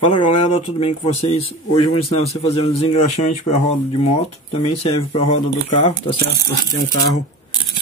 Fala galera, tudo bem com vocês? Hoje eu vou ensinar você a fazer um desengraxante para roda de moto. Também serve para roda do carro, tá certo? Você tem um carro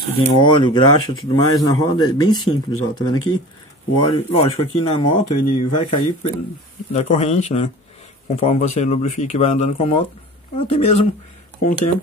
que tem óleo, graxa tudo mais na roda, é bem simples, ó. Tá vendo aqui? O óleo, lógico, aqui na moto ele vai cair da corrente, né? Conforme você lubrifica e vai andando com a moto, até mesmo com o tempo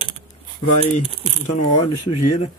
vai juntando óleo e sujeira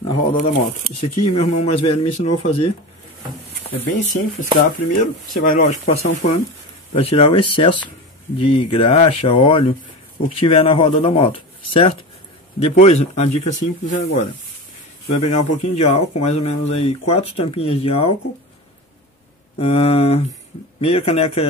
na roda da moto. Isso aqui meu irmão mais velho me ensinou a fazer. É bem simples, tá? Primeiro você vai, lógico, passar um pano para tirar o excesso de graxa, óleo, o que tiver na roda da moto, certo? Depois, a dica simples é agora. Você vai pegar um pouquinho de álcool, mais ou menos aí quatro tampinhas de álcool, uh, meia caneca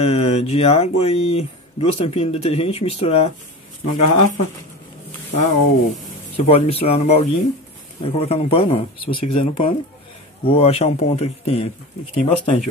de água e duas tampinhas de detergente, misturar numa garrafa, tá? ou você pode misturar no baldinho, vai colocar no pano, ó, se você quiser no pano. Vou achar um ponto aqui que tem, que tem bastante.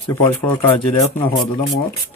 Você pode colocar direto na roda da moto,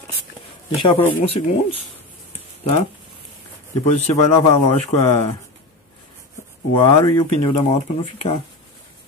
deixar por alguns segundos, tá? Depois você vai lavar, lógico, a, o aro e o pneu da moto para não ficar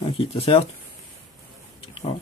aqui, tá certo? Ó.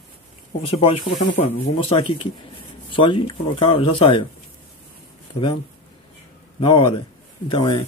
Ou você pode colocar no pano. Vou mostrar aqui que só de colocar já sai, ó. Tá vendo? Na hora. Então é...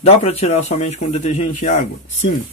Dá para tirar somente com detergente e água? Sim,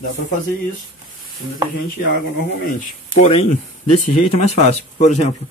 dá para fazer isso detergente e água normalmente. Porém, desse jeito é mais fácil. Por exemplo,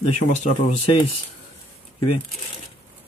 deixa eu mostrar para vocês. Quer ver?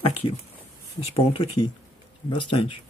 Aqui, ó. Esse ponto aqui. Bastante.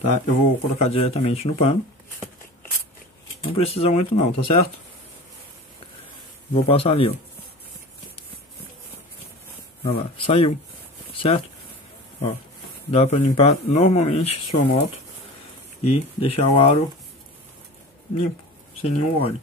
Tá? Eu vou colocar diretamente no pano. Não precisa muito não, tá certo? Vou passar ali, ó. Olha lá, saiu, certo? Ó, dá para limpar normalmente sua moto e deixar o aro limpo, sem nenhum óleo.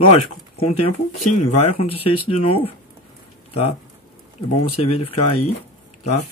Lógico, com o tempo, sim, vai acontecer isso de novo, tá? É bom você verificar aí, tá?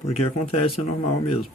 Porque acontece, é normal mesmo.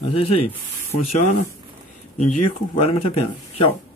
Mas é isso aí. Funciona. Indico, vale muito a pena. Tchau.